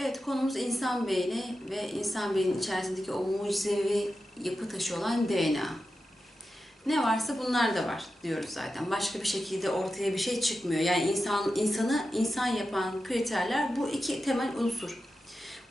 Evet konumuz insan beyni ve insan beyninin içerisindeki o mucizevi yapı taşı olan DNA. Ne varsa bunlar da var diyoruz zaten. Başka bir şekilde ortaya bir şey çıkmıyor. Yani insan insanı insan yapan kriterler bu iki temel unsur.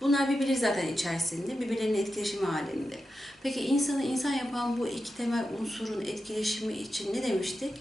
Bunlar birbiri zaten içerisinde, birbirlerinin etkileşimi halinde. Peki insanı insan yapan bu iki temel unsurun etkileşimi için ne demiştik?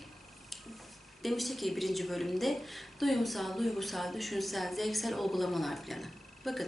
Demiştik ki birinci bölümde duyumsal, duygusal, düşünsel, zevksel uygulamalar planı. Bakın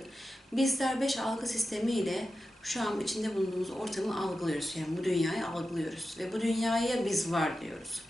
bizler beş algı sistemiyle şu an içinde bulunduğumuz ortamı algılıyoruz. Yani bu dünyayı algılıyoruz ve bu dünyaya biz var diyoruz.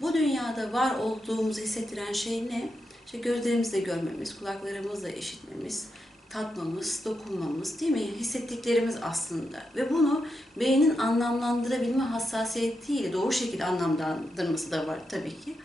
Bu dünyada var olduğumuzu hissettiren şey ne? İşte gözlerimizle görmemiz, kulaklarımızla işitmemiz, tatmamız, dokunmamız değil mi? Hissettiklerimiz aslında. Ve bunu beynin anlamlandırabilme hassasiyetiyle doğru şekilde anlamlandırması da var tabii ki.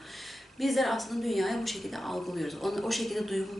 Bizler aslında dünyayı bu şekilde algılıyoruz. Onu, o şekilde duygu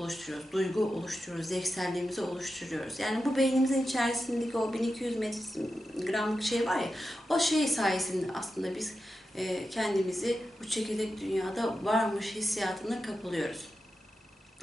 oluşturuyoruz, duygu oluşturuyoruz, zevkselliğimizi oluşturuyoruz. Yani bu beynimizin içerisindeki o 1200 gramlık şey var ya, o şey sayesinde aslında biz e, kendimizi bu çekirdek dünyada varmış hissiyatına kapılıyoruz.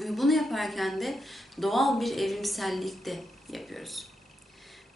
Bunu yaparken de doğal bir evrimsellikte yapıyoruz.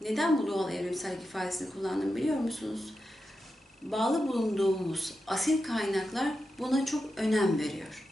Neden bu doğal evrimsellik ifadesini kullandım biliyor musunuz? Bağlı bulunduğumuz asil kaynaklar buna çok önem veriyor.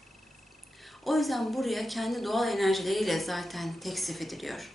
O yüzden buraya kendi doğal enerjileriyle zaten teksif ediliyor.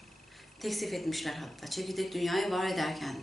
Teksif etmişler hatta çekirdek dünyayı var ederken.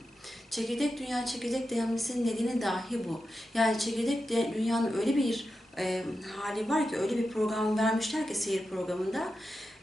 Çekirdek dünya çekirdek denmesinin nedeni dahi bu. Yani çekirdek dünyanın öyle bir e, hali var ki öyle bir program vermişler ki seyir programında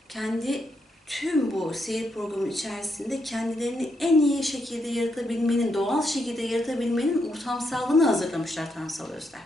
kendi tüm bu seyir programı içerisinde kendilerini en iyi şekilde yaratabilmenin, doğal şekilde yaratabilmenin ortamsallığını hazırlamışlar tanrısal özler.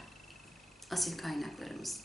Asil kaynaklarımız.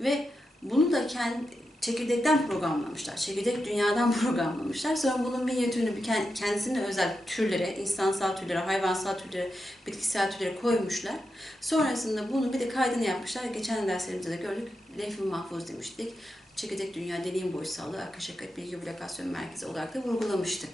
Ve bunu da kendi çekirdekten programlamışlar. Çekirdek dünyadan programlamışlar. Sonra bunun minyatürünü kendisine özel türlere, insansal türlere, hayvansal türlere, bitkisel türlere koymuşlar. Sonrasında bunu bir de kaydını yapmışlar. Geçen derslerimizde de gördük. Levh-i mahfuz demiştik. Çekirdek dünya deneyim boyutsallığı Akışakat Bilgi Blokasyon Merkezi olarak da vurgulamıştık.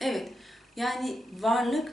Evet, yani varlık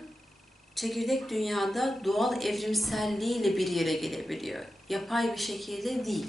çekirdek dünyada doğal evrimselliğiyle bir yere gelebiliyor. Yapay bir şekilde değil.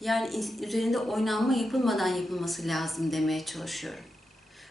Yani üzerinde oynanma yapılmadan yapılması lazım demeye çalışıyorum.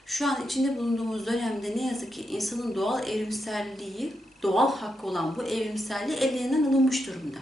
Şu an içinde bulunduğumuz dönemde ne yazık ki insanın doğal evrimselliği, doğal hakkı olan bu evrimselliği ellerinden alınmış durumda.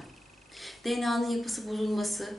DNA'nın yapısı bozulması,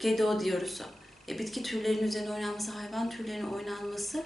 GDO diyoruz. E, bitki türlerinin üzerinde oynanması, hayvan türlerinin oynanması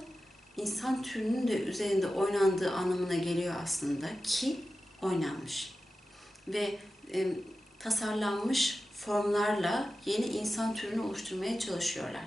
insan türünün de üzerinde oynandığı anlamına geliyor aslında ki oynanmış. Ve e, tasarlanmış formlarla yeni insan türünü oluşturmaya çalışıyorlar.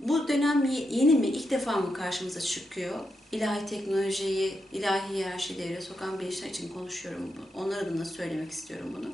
Bu dönem yeni mi, ilk defa mı karşımıza çıkıyor? İlahi teknolojiyi, ilahi hiyerarşi devreye sokan bilinçler için konuşuyorum. Onlar adına söylemek istiyorum bunu.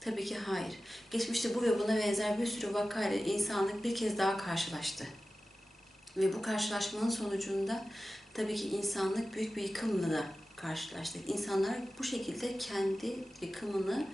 Tabii ki hayır. Geçmişte bu ve buna benzer bir sürü vakayla insanlık bir kez daha karşılaştı. Ve bu karşılaşmanın sonucunda tabii ki insanlık büyük bir yıkımla da karşılaştı. İnsanlar bu şekilde kendi yıkımını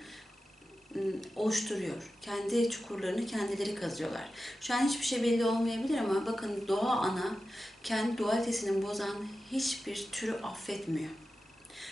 oluşturuyor. Kendi çukurlarını kendileri kazıyorlar. Şu an hiçbir şey belli olmayabilir ama bakın doğa ana kendi dualitesini bozan hiçbir türü affetmiyor.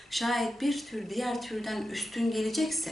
Şayet bir tür diğer türden üstün gelecekse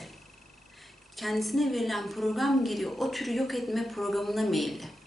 kendisine verilen program geliyor. O türü yok etme programına meyilli.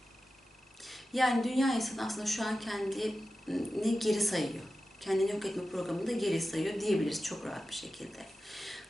Yani dünya insanı aslında şu an kendini geri sayıyor. Kendini yok etme programında geri sayıyor diyebiliriz çok rahat bir şekilde.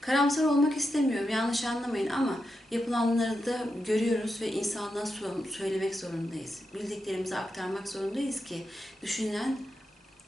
Karamsar olmak istemiyorum, yanlış anlamayın ama yapılanları da görüyoruz ve insanlığa söylemek zorundayız. Bildiklerimizi aktarmak zorundayız ki düşünen,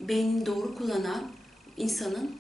beynini doğru kullanan insanın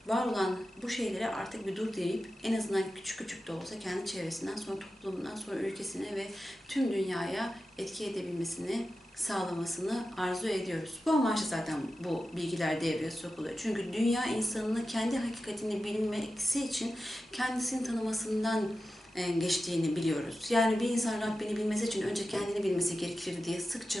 var olan bu şeylere artık bir dur deyip en azından küçük küçük de olsa kendi çevresinden sonra toplumundan sonra ülkesine ve tüm dünyaya etki edebilmesini sağlamasını arzu ediyoruz. Bu amaçla zaten bu bilgiler devreye sokuluyor. Çünkü dünya insanının kendi hakikatini bilmesi için kendisini tanımasından geçtiğini biliyoruz. Yani bir insan Rabbini bilmesi için önce kendini bilmesi gerekir diye sıkça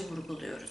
vurguluyoruz.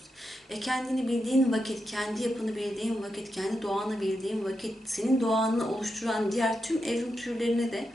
E kendini bildiğin vakit, kendi yapını bildiğin vakit, kendi doğanı bildiğin vakit, senin doğanını oluşturan diğer tüm evrim türlerine de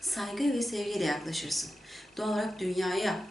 saygı ve sevgiyle yaklaşırsın. Doğal olarak dünyaya.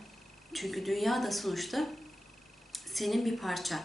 Çünkü dünya da sonuçta senin bir parçan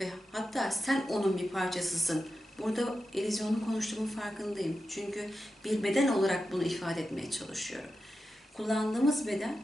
ve hatta sen onun bir parçasısın. Burada elizyonlu konuştuğumun farkındayım. Çünkü bir beden olarak bunu ifade etmeye çalışıyorum. Kullandığımız beden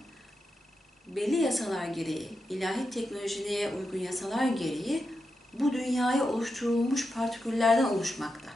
belli yasalar gereği, ilahi teknolojiye uygun yasalar gereği bu dünyaya oluşturulmuş partiküllerden oluşmakta.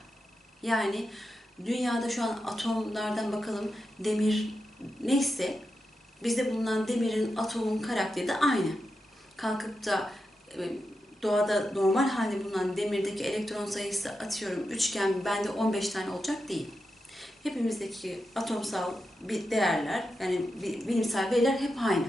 Yani dünyada şu an atomlardan bakalım demir neyse bizde bulunan demirin atomun karakteri de aynı. Kalkıp da e, doğada normal halde bulunan demirdeki elektron sayısı atıyorum üçgen bende 15 tane olacak değil. Hepimizdeki atomsal değerler yani bilimsel veriler hep aynı.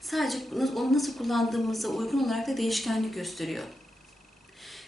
Sadece onu nasıl kullandığımıza uygun olarak da değişkenlik gösteriyor.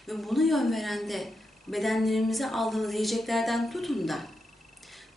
Ve bunu yön veren de bedenlerimize aldığımız yiyeceklerden tutun da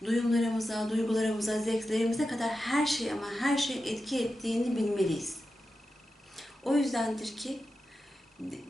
duyumlarımıza, duygularımıza, zevklerimize kadar her şey ama her şey etki ettiğini bilmeliyiz. O yüzdendir ki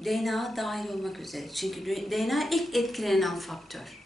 DNA dahil olmak üzere. Çünkü DNA ilk etkilenen faktör.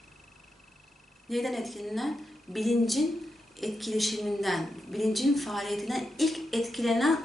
Neden etkilenen? Bilincin etkileşiminden, bilincin faaliyetinden ilk etkilenen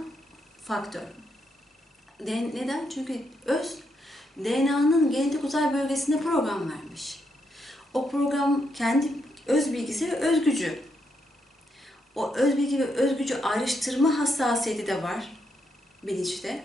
faktör. Neden? Çünkü öz DNA'nın genetik uzay bölgesinde program vermiş. O program kendi öz bilgisi ve öz gücü. O öz bilgi ve öz gücü ayrıştırma hassasiyeti de var bilinçte.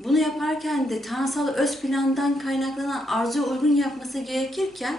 Bunu yaparken de tanrısal öz plandan kaynaklanan arzuya uygun yapması gerekirken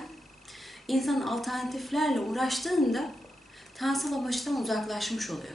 insan alternatiflerle uğraştığında tanrısal amaçtan uzaklaşmış oluyor.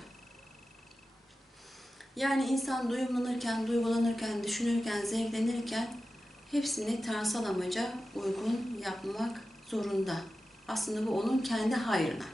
Yani insan duyumlanırken, duygulanırken, düşünürken, zevklenirken hepsini tanrısal amaca uygun yapmak zorunda. Aslında bu onun kendi hayrına.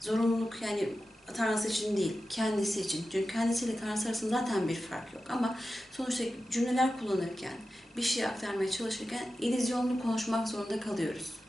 Zorunluluk yani Tanrısı için değil, kendisi için. Çünkü kendisiyle Tanrısı arasında zaten bir fark yok. Ama sonuçta cümleler kullanırken, bir şey aktarmaya çalışırken ilizyonlu konuşmak zorunda kalıyoruz.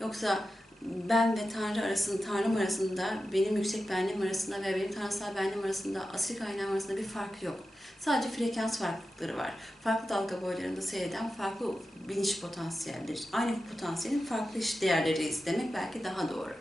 Yoksa ben ve Tanrı arasında, Tanrım arasında, benim yüksek benliğim arasında ve benim tanrısal benliğim arasında, asil kaynağım arasında bir fark yok. Sadece frekans farklılıkları var. Farklı dalga boylarında seyreden farklı bilinç potansiyelleri. Aynı potansiyelin farklı iş değerleri izlemek belki daha doğru.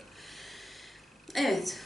Evet,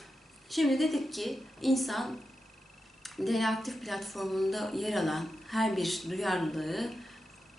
şimdi dedik ki insan DNA aktif platformunda yer alan her bir duyarlılığı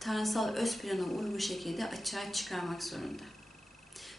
tanrısal öz plana uygun şekilde açığa çıkarmak zorunda.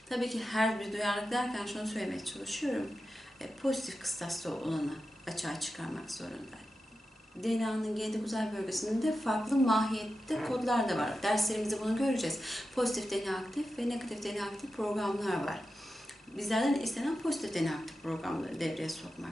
Tabii ki her bir duyarlılık derken şunu söylemeye çalışıyorum. E, pozitif kıstaslı olanı açığa çıkarmak zorunda. DNA'nın genetik uzay bölgesinde farklı mahiyette kodlar da var. Derslerimizde bunu göreceğiz. Pozitif DNA aktif ve negatif DNA aktif programlar var. Bizlerden istenen pozitif DNA aktif programları devreye sokmak.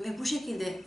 Ve bu şekilde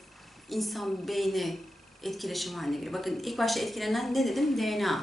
insan beyni etkileşim haline geliyor. Bakın ilk başta etkilenen ne dedim? DNA.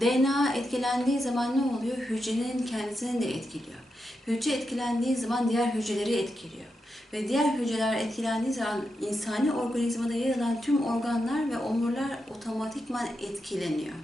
DNA etkilendiği zaman ne oluyor? Hücrenin kendisini de etkiliyor. Hücre etkilendiği zaman diğer hücreleri etkiliyor. Ve diğer hücreler etkilendiği zaman insani organizmada yer alan tüm organlar ve omurlar otomatikman etkileniyor.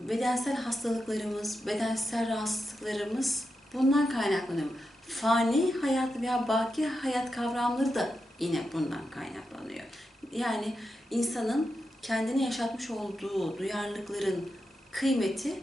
Bedensel hastalıklarımız, bedensel rahatsızlıklarımız bundan kaynaklanıyor. Fani hayat veya baki hayat kavramları da yine bundan kaynaklanıyor. Yani insanın kendine yaşatmış olduğu duyarlılıkların kıymeti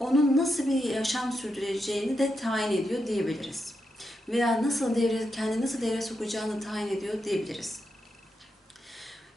onun nasıl bir yaşam sürdüreceğini de tayin ediyor diyebiliriz. Veya nasıl devre, kendini nasıl devre sokacağını tayin ediyor diyebiliriz.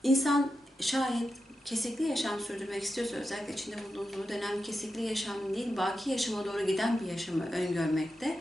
İnsan şayet kesikli yaşam sürdürmek istiyorsa özellikle içinde bulunduğu dönem kesikli yaşam değil, baki yaşama doğru giden bir yaşamı öngörmekte.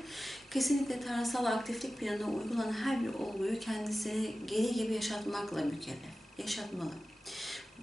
Kesinlikle tanrısal aktiflik planına uygulanan her bir olguyu kendisini geri gibi yaşatmakla mükellef yaşatmalı.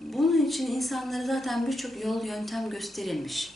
Bunun için insanlara zaten birçok yol yöntem gösterilmiş,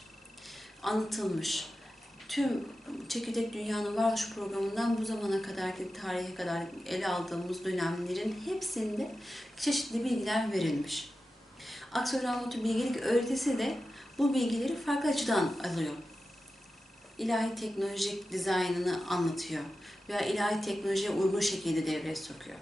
anlatılmış. Tüm çekirdek dünyanın varoluş programından bu zamana kadarki tarihe kadar ele aldığımız dönemlerin hepsinde çeşitli bilgiler verilmiş. Aksoramotu bilgilik öğretisi de bu bilgileri farklı açıdan alıyor. İlahi teknolojik dizaynını anlatıyor veya ilahi teknolojiye uygun şekilde devreye sokuyor.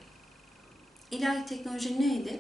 İlahi teknoloji neydi?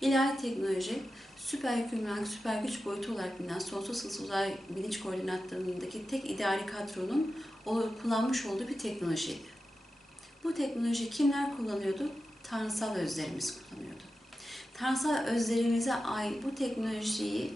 İlahi teknoloji süper hükümran, süper güç boyutu olarak bilinen sonsuz hız uzay bilinç koordinatlarındaki tek idari kadronun kullanmış olduğu bir teknolojiydi. Bu teknoloji kimler kullanıyordu? Tanrısal özlerimiz kullanıyordu. Tanrısal özlerimize ait bu teknolojiyi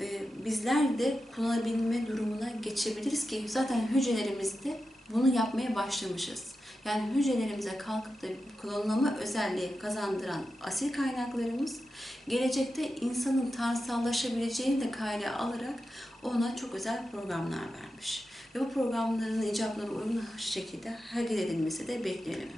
e, bizler de kullanabilme durumuna geçebiliriz ki zaten hücrelerimizde bunu yapmaya başlamışız. Yani hücrelerimize kalkıp da klonlama özelliği kazandıran asil kaynaklarımız gelecekte insanın tanrısallaşabileceğini de kayda alarak ona çok özel programlar vermiş. Ve bu programların icabına uygun şekilde hareket edilmesi de bekleniyor.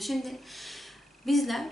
Şimdi Bizler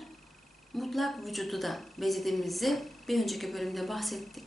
mutlak vücudu da bezediğimizi bir önceki bölümde bahsettik.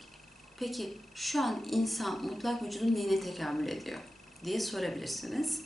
Peki şu an insan mutlak vücudun neyine tekamül ediyor diye sorabilirsiniz.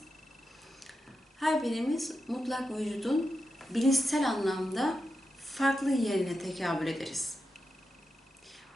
Her birimiz mutlak vücudun bilişsel anlamda farklı yerine tekabül ederiz.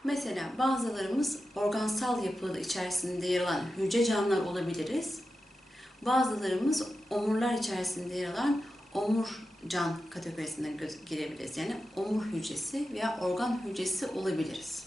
Mesela bazılarımız organsal yapı içerisinde yer alan hücre canlılar olabiliriz. Bazılarımız omurlar içerisinde yer alan omur can kategorisine girebiliriz. Yani omur hücresi veya organ hücresi olabiliriz.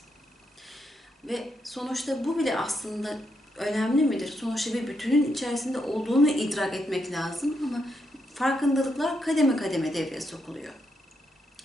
Ve sonuçta bu bile aslında önemli midir? Sonuçta bir bütünün içerisinde olduğunu idrak etmek lazım ama farkındalıklar kademe kademe devreye sokuluyor.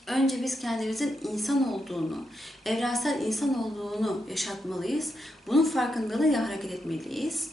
Önce biz kendimizin insan olduğunu, evrensel insan olduğunu yaşatmalıyız. Bunun farkındalığıyla hareket etmeliyiz.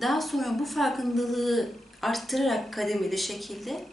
Daha sonra bu farkındalığı arttırarak kademeli şekilde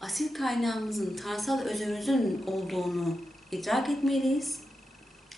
asil kaynağımızın, tanrısal özümüzün olduğunu idrak etmeliyiz.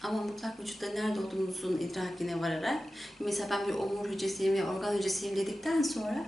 Ama mutlak vücutta nerede olduğumuzun idrakine vararak, mesela ben bir omur hücresiyim ya organ hücresiyim dedikten sonra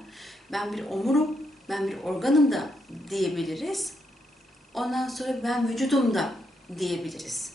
ben bir omurum, ben bir organım da diyebiliriz. Ondan sonra ben vücudum da diyebiliriz.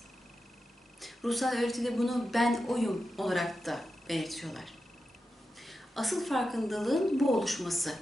Ruhsal öğretide bunu ben oyum olarak da belirtiyorlar. Asıl farkındalığın bu oluşması.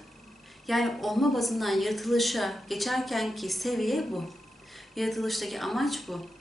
Yani olma bazından yaratılışa geçerkenki seviye bu. Yaratılıştaki amaç bu.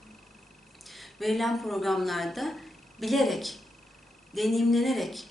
Verilen programlarda bilerek, deneyimlenerek,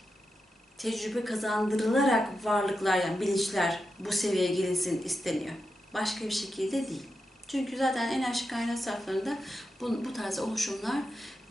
tecrübe kazandırılarak varlıklar yani bilinçler bu seviyeye gelinsin isteniyor. Başka bir şekilde değil. Çünkü zaten enerji kaynağı saflarında bu, bu tarz oluşumlar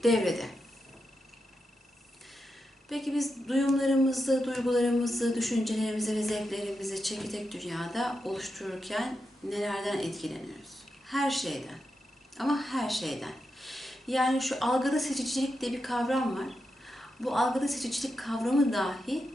devrede. Peki biz duyumlarımızı, duygularımızı, düşüncelerimizi ve zevklerimizi çekirdek dünyada oluştururken nelerden etkileniyoruz? Her şeyden. Ama her şeyden. Yani şu algıda seçicilik diye bir kavram var. Bu algıda seçicilik kavramı dahi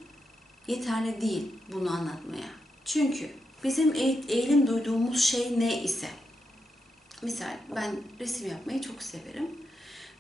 yeterli değil bunu anlatmaya. Çünkü bizim eğ- eğilim duyduğumuz şey ne ise, misal ben resim yapmayı çok severim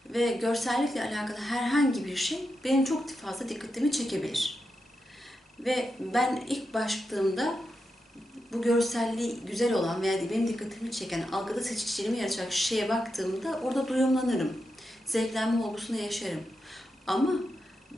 ve görsellikle alakalı herhangi bir şey benim çok fazla dikkatimi çekebilir. Ve ben ilk başladığımda bu görselliği güzel olan veya benim dikkatimi çeken, algıda seçiciliğimi yaratacak şeye baktığımda orada duyumlanırım. Zevklenme olgusunu yaşarım. Ama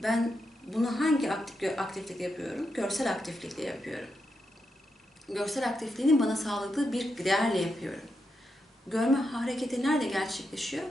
ben bunu hangi aktif, aktiflikle yapıyorum? Görsel aktiflikle yapıyorum. Görsel aktifliğinin bana sağladığı bir değerle yapıyorum. Görme hareketi nerede gerçekleşiyor?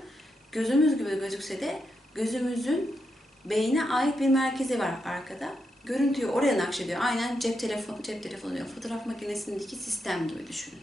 Gözümüz gibi gözükse de gözümüzün beyne ait bir merkezi var arkada. Görüntüyü oraya nakşediyor. Aynen cep telefonu, cep telefonu diyor. Fotoğraf makinesindeki sistem gibi düşünün.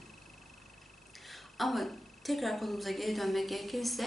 Ama tekrar konumuza geri dönmek gerekirse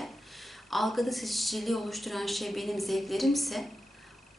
algıda seçiciliği oluşturan şey benim zevklerimse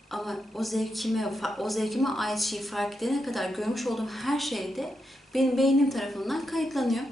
ama o zevkime o zevkime ait şeyi fark edene kadar görmüş olduğum her şeyde benim beynim tarafından kayıtlanıyor.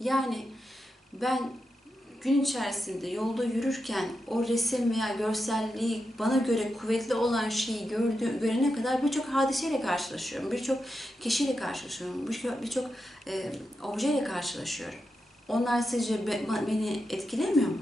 Yani ben gün içerisinde yolda yürürken o resim veya görselliği bana göre kuvvetli olan şeyi gördüğü, görene kadar birçok hadiseyle karşılaşıyorum. Birçok kişiyle karşılaşıyorum. Birçok e, objeyle karşılaşıyorum. Onlar sizce be- beni etkilemiyor mu?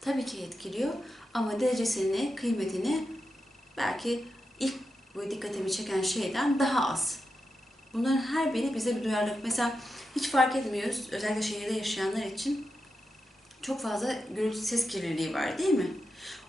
Tabii ki etkiliyor ama derecesini, kıymetini belki ilk bu dikkatimi çeken şeyden daha az. Bunların her biri bize bir duyarlılık. Mesela hiç fark etmiyoruz. Özellikle şehirde yaşayanlar için çok fazla gürültü ses kirliliği var değil mi?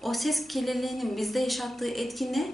O ses kirliliğinin bizde yaşattığı etki ne?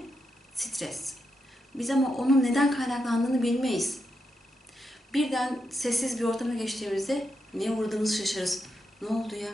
Stres. Biz ama onun neden kaynaklandığını bilmeyiz. Birden sessiz bir ortama geçtiğimizde neye uğradığımızı şaşırırız. Ne oldu ya?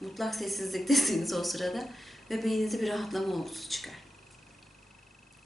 Mutlak sessizliktesiniz o sırada ve beyninizde bir rahatlama olgusu çıkar.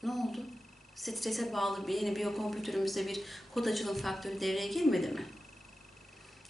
Ne oldu? Strese bağlı bir yeni biyokompütürümüzde bir kod açılım faktörü devreye girmedi mi?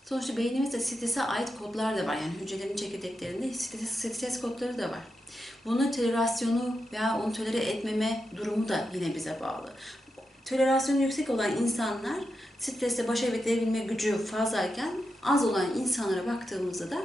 Sonuçta beynimizde strese ait kodlar da var. Yani hücrelerin çekirdeklerinde stres, stres kodları da var. Bunun tolerasyonu veya onu tolere etmeme durumu da yine bize bağlı. Tolerasyonu yüksek olan insanlar stresle baş edebilme gücü fazlayken az olan insanlara baktığımızda da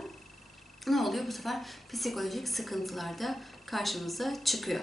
ne oluyor? Bu sefer psikolojik sıkıntılar da karşımıza çıkıyor.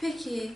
Peki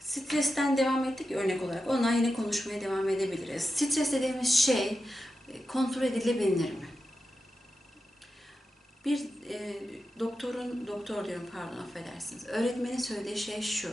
stresten devam ettik örnek olarak. Ondan yine konuşmaya devam edebiliriz. Stres dediğimiz şey kontrol edilebilir mi? Bir e, doktorun, doktor diyorum pardon affedersiniz, öğretmenin söylediği şey şu.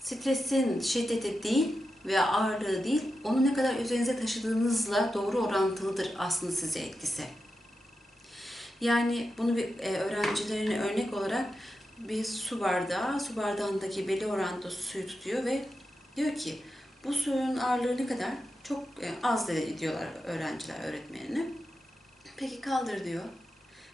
Stresin şiddeti değil, veya ağırlığı değil, onu ne kadar üzerinize taşıdığınızla doğru orantılıdır aslında size etkisi. Yani bunu bir e, öğrencilerine örnek olarak bir su bardağı, su bardağındaki belli oranda suyu tutuyor ve diyor ki bu suyun ağırlığı ne kadar? Çok e, az diyorlar öğrenciler öğretmenine. Peki kaldır diyor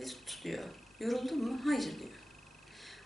ve tutuyor. Yoruldun mu? Hayır diyor.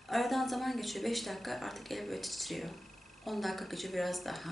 Aradan zaman geçiyor. 5 dakika artık el böyle titriyor. 10 dakika geçiyor biraz daha.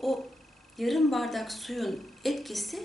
O yarım bardak suyun etkisi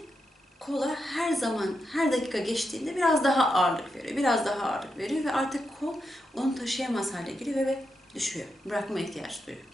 kola her zaman, her dakika geçtiğinde biraz daha ağırlık veriyor. Biraz daha ağırlık veriyor ve artık kol onu taşıyamaz hale geliyor ve düşüyor. Bırakma ihtiyaç duyuyor.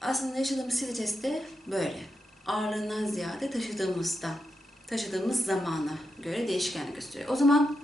Aslında yaşadığımız stres de böyle. Ağırlığından ziyade taşıdığımızda, taşıdığımız zamana göre değişkenlik gösteriyor. O zaman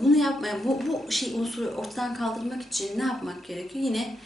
bunu yapmaya, bu, bu şey unsuru ortadan kaldırmak için ne yapmak gerekiyor? Yine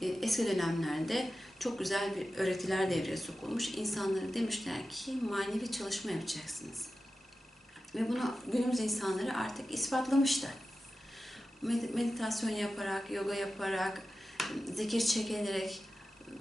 e, eski dönemlerde çok güzel bir öğretiler devreye sokulmuş. İnsanlara demişler ki manevi çalışma yapacaksınız. Ve bunu günümüz insanları artık ispatlamışlar. Med- Meditasyon yaparak, yoga yaparak, zikir çekerek,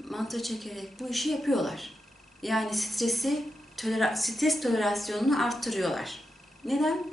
mantra çekerek bu işi yapıyorlar. Yani stresi, tolera- stres tolerasyonunu arttırıyorlar. Neden?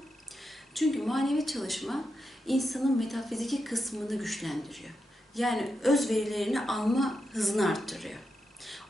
Çünkü manevi çalışma insanın metafiziki kısmını güçlendiriyor. Yani öz verilerini alma hızını arttırıyor.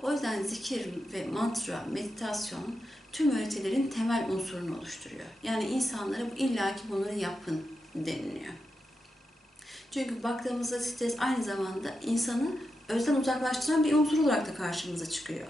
O yüzden zikir ve mantra, meditasyon tüm öğretilerin temel unsurunu oluşturuyor. Yani insanlara illaki bunları yapın deniliyor. Çünkü baktığımızda stres aynı zamanda insanı özden uzaklaştıran bir unsur olarak da karşımıza çıkıyor.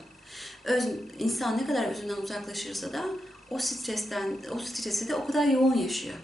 Öz, insan ne kadar özünden uzaklaşırsa da o stresten, o stresi de o kadar yoğun yaşıyor.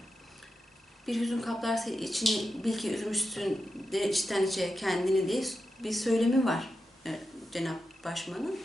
Bir hüzün kaplarsa içini bil ki üzmüşsün de içten içe kendini diye bir söylemi var e, Cenab Başman'ın.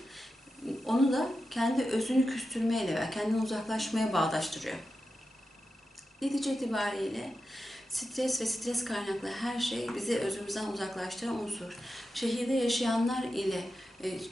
Onu da kendi özünü küstürmeyle ve kendinden uzaklaşmaya bağdaştırıyor. Netice itibariyle stres ve stres kaynaklı her şey bizi özümüzden uzaklaştıran unsur. Şehirde yaşayanlar ile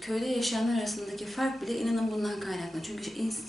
köyde yaşayanlar arasındaki fark bile inanın bundan kaynaklı. Çünkü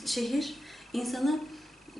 şehir insanı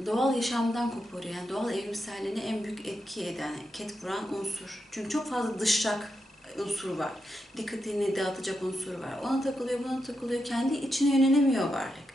doğal yaşamdan koparıyor. Yani doğal evrimselliğine en büyük etki eden, ket vuran unsur. Çünkü çok fazla dışak unsur var. Dikkatini dağıtacak unsur var. Ona takılıyor, buna takılıyor. Kendi içine yönelemiyor varlık.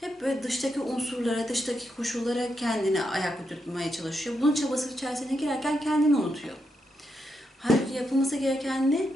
Hep böyle dıştaki unsurlara, dıştaki koşullara kendini ayak uydurmaya çalışıyor. Bunun çabası içerisine girerken kendini unutuyor. Halbuki yapılması gereken ne?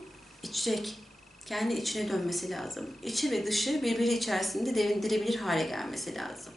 İçecek. Kendi içine dönmesi lazım. İçi ve dışı birbiri içerisinde devindirebilir hale gelmesi lazım.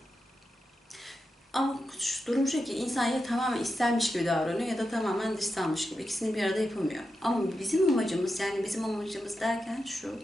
Ama durum şu ki insan ya tamamen istenmiş gibi davranıyor ya da tamamen dışlanmış gibi. İkisini bir arada yapamıyor. Ama bizim amacımız yani bizim amacımız derken şu.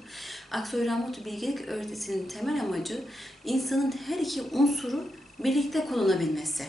Aksoy Rahmatu Bilgelik Öğretisi'nin temel amacı insanın her iki unsuru birlikte kullanabilmesi.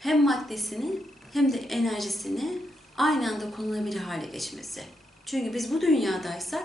Hem maddesini hem de enerjisini aynı anda kullanabilir hale geçmesi. Çünkü biz bu dünyadaysak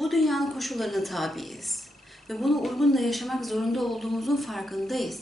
bu dünyanın koşullarına tabiiz. Ve bunu uygun yaşamak zorunda olduğumuzun farkındayız.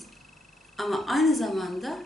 Ama aynı zamanda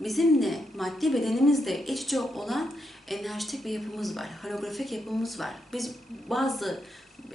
bizimle maddi bedenimizle iç içe olan enerjitik bir yapımız var. Holografik yapımız var. Biz bazı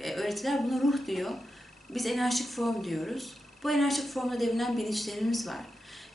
e, öğretiler buna ruh diyor. Biz enerjik form diyoruz. Bu enerjik formda devrilen bilinçlerimiz var.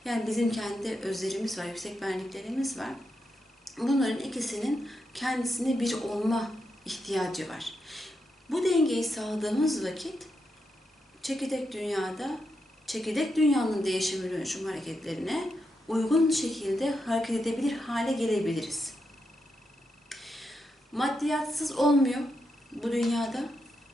Yani bizim kendi özlerimiz var, yüksek benliklerimiz var. Bunların ikisinin kendisine bir olma ihtiyacı var. Bu dengeyi sağladığımız vakit çekirdek dünyada çekirdek dünyanın değişim dönüşüm hareketlerine uygun şekilde hareket edebilir hale gelebiliriz. Maddiyatsız olmuyor bu dünyada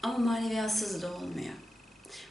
ama maneviyatsız da olmuyor.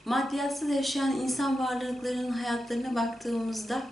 Maddiyatsız yaşayan insan varlıklarının hayatlarına baktığımızda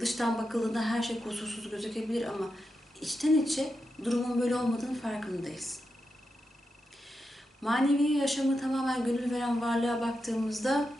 dıştan bakıldığında her şey kusursuz gözükebilir ama içten içe durumun böyle olmadığını farkındayız. Manevi yaşamı tamamen gönül veren varlığa baktığımızda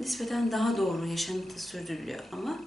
nispeten daha doğru yaşantı sürdürülüyor ama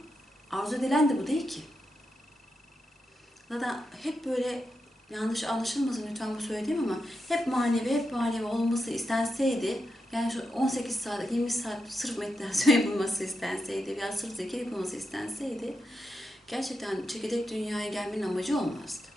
arzu edilen de bu değil ki. Zaten hep böyle yanlış anlaşılmasın lütfen bu söylediğim ama hep manevi, hep manevi olması istenseydi yani şu 18 saat, 20 saat sırf meditasyon yapılması istenseydi veya sırf zikir yapılması istenseydi gerçekten çekirdek dünyaya gelmenin amacı olmazdı.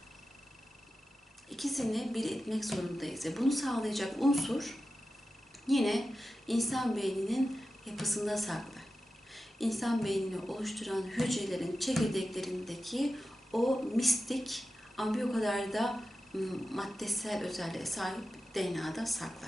İkisini bir etmek zorundayız. Ve bunu sağlayacak unsur yine insan beyninin yapısında saklı. İnsan beynini oluşturan hücrelerin çekirdeklerindeki o mistik ama bir o kadar da m, maddesel özelliğe sahip DNA'da saklı.